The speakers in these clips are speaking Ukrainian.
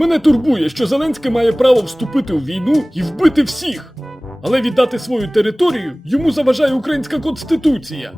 Мене турбує, що Зеленський має право вступити у війну і вбити всіх. Але віддати свою територію йому заважає українська конституція.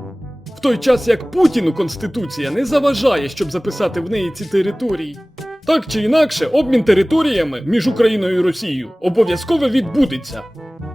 В той час як Путіну конституція не заважає, щоб записати в неї ці території. Так чи інакше, обмін територіями між Україною і Росією обов'язково відбудеться.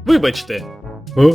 Вибачте, а?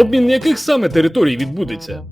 обмін яких саме територій відбудеться?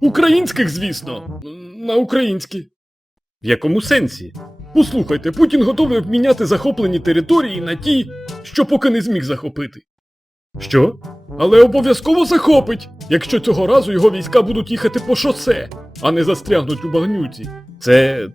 Українських, звісно, на українські. В якому сенсі? Послухайте, Путін готовий обміняти захоплені території на ті, що поки не зміг захопити. Що? Але обов'язково захопить, якщо цього разу його війська будуть їхати по шосе, а не застрягнуть у багнюці. Це.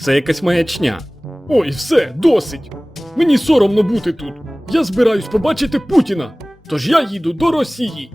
це якась маячня. Ой, все, досить. Мені соромно бути тут. Я збираюсь побачити Путіна. Тож я їду до Росії.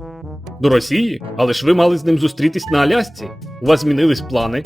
До Росії? Але ж ви мали з ним зустрітись на Алясці. У вас змінились плани.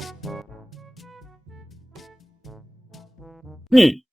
に。